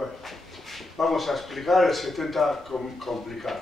Bueno, vamos a explicar el 70 complicado.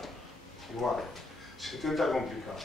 Igual, 70 complicado.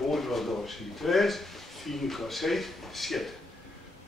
1, 2 y 3, 5, 6, 7.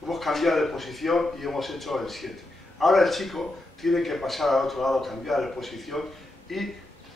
Hemos cambiado de posición y hemos hecho el 7. Ahora el chico tiene que pasar al otro lado, cambiar de posición y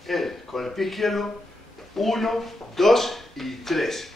él con el pie izquierdo 1, 2 y 3.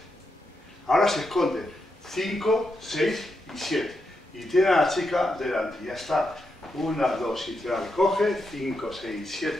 Ahora se esconde 5, 6 y 7. Y tiene a la chica delante. Ya está. 1, 2 y 3. Coge 5, 6, 7.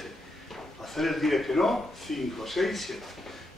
Hacer el dire que no. 5, 6, 7.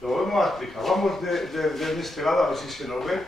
Lo volvemos a explicar. Vamos desde de, de este lado a ver si se nos ve.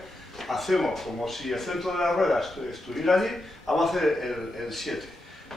Hacemos como si el centro de la rueda estuviera allí. Vamos a hacer el 7.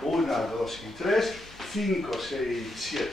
1, 2 y 3. 5, 6, 7.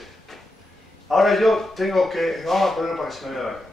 Ahora yo tengo que, vamos a ponerlo para que se me vea la cámara.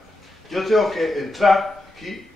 Yo tengo que entrar aquí,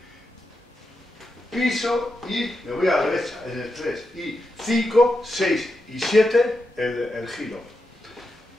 piso y me voy a la derecha en el 3. Y 5, 6 y 7 el, el giro.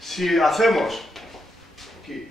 Si hacemos aquí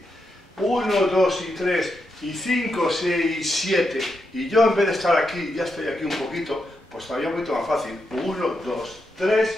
1, 2 y 3 y 5, 6, 7 y yo en vez de estar aquí, ya estoy aquí un poquito, pues todavía un poquito más fácil. 1, 2, 3,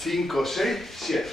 5, 6, 7.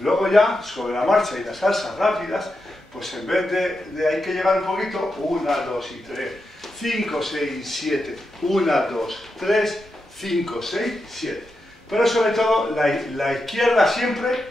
Luego ya, sobre la marcha y las salsas rápidas, pues en vez de, de que llegar un poquito, 1, 2 y 3, 5, 6, 7, 1, 2, 3, 5, 6, 7. Pero sobre todo la, izquierda siempre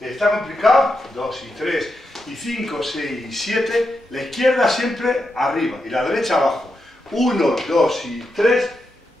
está complicado, 2 y 3 y 5, 6 y 7, la izquierda siempre arriba y la derecha abajo. 1, 2 y 3,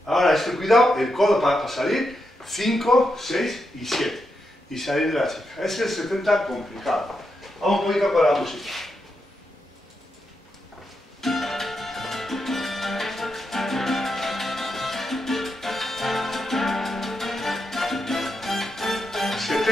ahora este cuidado, el codo para, para salir, 5, 6 y 7 y salir de la chica. Es el 70 complicado. Vamos un poquito con la música.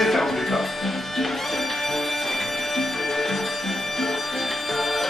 Setenta complicado.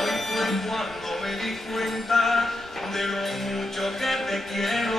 Hoy fue cuando me di cuenta de lo mucho que te quiero.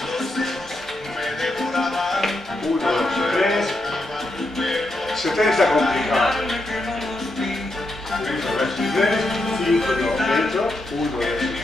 Los celos me devoraban. Uno, dos, tres. Iba tu pelo. 70 complicado. Darme que no los vi. 1, 2 y 3, 5 no dentro, 1, 2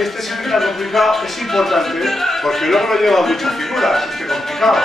Este 70 complicado es importante porque luego lo lleva muchas figuras, este complicado.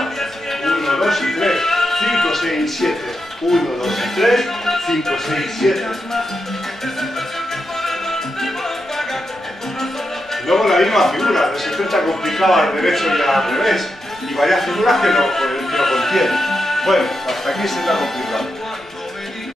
1, 2 y 3, 5, 6 y 7, 1, 2 y 3, 5, 6 y 7. Luego la misma figura, el 70 complicado al derecho y al revés, y varias figuras que lo, que lo contienen. Bueno, hasta aquí se está complicado.